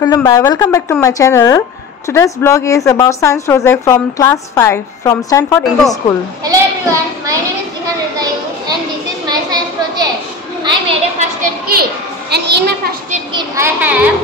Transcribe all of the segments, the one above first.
Kulumbai, welcome back to my channel. Today's vlog is about science project from class 5 from Stanford English School. Hello everyone, my name is Zihan Rezayu and this is my science project. I made a first aid kit and in my first aid kit I have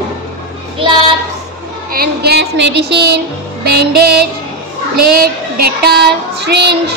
gloves and gas medicine, bandage, blade, dettol, syringe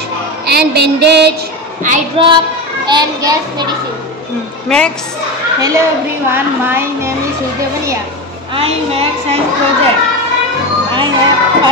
and bandage, eye drop and gas medicine. Hmm. Max, Hello everyone, my name is Udevanya.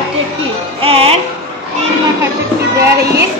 Kit and in my first there is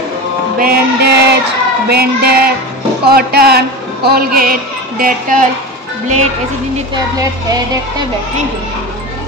bandage, bandage, cotton, Colgate, Dettol, blade, acidity tablet, headache tablet. Thank you.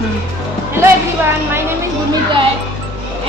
hmm. Hello everyone, my name is Bhumika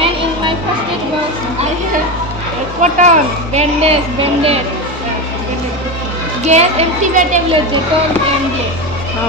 and in my first aid box I have cotton, bandage, bandage, gas, empty tablet, Dettol and blade.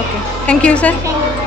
okay. Thank you, sir.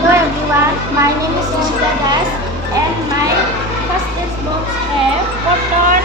Hello everyone, my name is Rishika Das and my first box have cotton,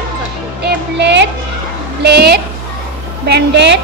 tablet, blade, bandage,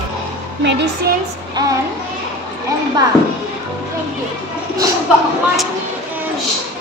medicines and and balm. Thank you.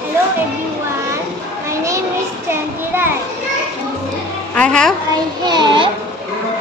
Hello everyone, my name is Chandira. I have I have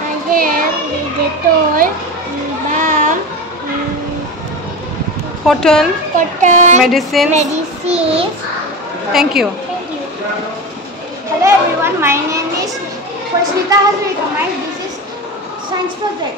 I have Dettol, balm, cotton. cotton, Medicines. medicines Thank you. Thank you. Hello everyone, my name is Prasmita Hazarika. My this is science project.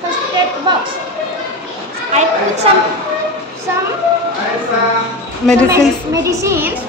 First aid box. I put some some Medicines. some medicines.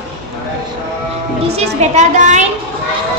This is betadine,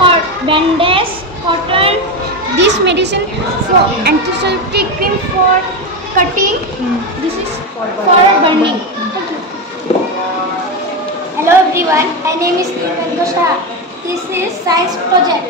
or bandage, cotton. This medicine for antiseptic cream for cutting. This is for burning. Hello everyone, my name is Deepan Shah. This is science project.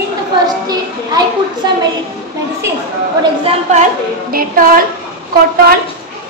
In the first aid, I put some medi- medicines. For example, Dettol, cotton,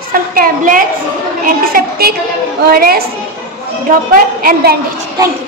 some tablets, antiseptic, ORS, dropper and bandage. Thank you.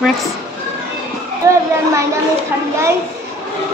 Max, Hello everyone, my name is.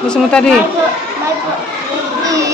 Busumutari. My, pro- my project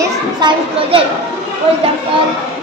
is science project. For example,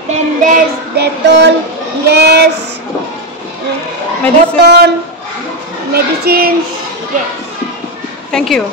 Dettol, gas, Medicine. medicines. Yes. Thank you.